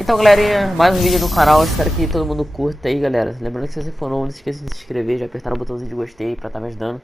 Então galerinha, mais um vídeo no canal, espero que todo mundo curta aí galera. Lembrando que se você for novo, não se esqueça de se inscrever, de apertar o botãozinho de gostei pra estar tá me ajudando.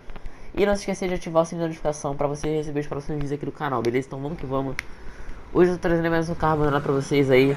E não se esqueça de ativar o sininho de notificação pra você receber os próximos vídeos aqui do canal, beleza? Então vamos que vamos. Hoje eu tô trazendo mais um carro abandonado pra vocês aí.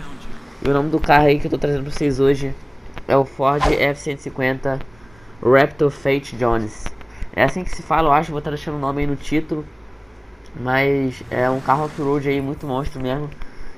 E o nome do carro aí que eu tô trazendo pra vocês hoje é o Ford F-150 Raptor Fate Jones. É assim que se fala, eu acho, vou estar deixando o nome aí no título. Mas é um carro off-road aí muito monstro mesmo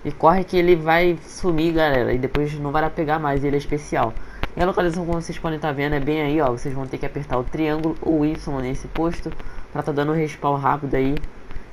e corre que ele vai sumir, galera. E depois não vai pegar mais, ele é especial. E a localização, como vocês podem estar tá vendo, é bem aí, ó. Vocês vão ter que apertar o triângulo ou Y nesse posto. Pra tá dando um respawn rápido aí.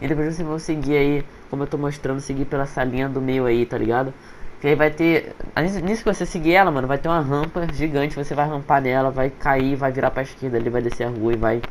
E depois vocês vão seguir aí, como eu tô mostrando, seguir pela salinha do meio aí, tá ligado? Que aí vai ter. Nisso que você seguir ela, mano, vai ter uma rampa gigante. Você vai rampar nela, vai cair, vai virar pra esquerda. Ele vai descer a rua e vai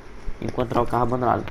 encontrar o carro abandonado.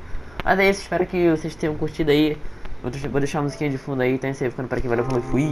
Mas é isso, espero que vocês tenham curtido aí. Vou deixar, vou deixar a musiquinha de fundo aí, tá aí ficando para aqui, valeu, falou, fui.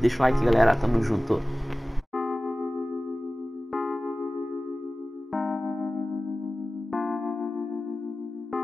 Deixa o like, galera, tamo junto.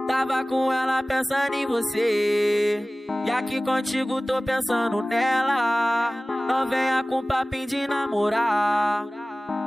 Tava com ela pensando em você. E aqui contigo tô pensando nela. Não venha com papinho de namorar.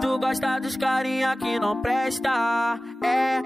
Tu gosta dos carinha que não presta. É,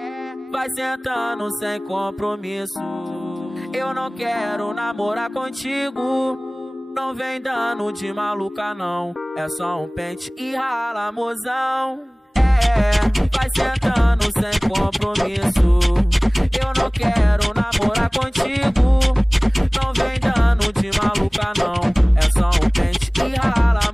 vai sentando sem compromisso. Eu não quero namorar contigo. Não vem dando de maluca, não. É só um pente e rala, mozão. É, vai sentando sem compromisso. Eu não quero namorar contigo.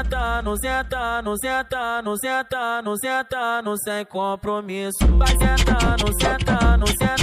Sentando, sentando, sentando, sentando, sentando, sentando sem compromisso. Vai sentando, sentando, sentando.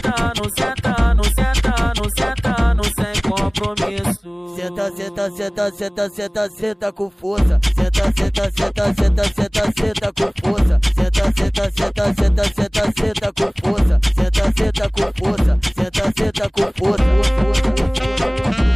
Senta, senta, senta, senta, senta, senta com força. Senta, senta, senta, senta, senta, senta com força. Senta, senta, senta, senta, senta, senta com força. Senta, senta com força. Senta, senta com força.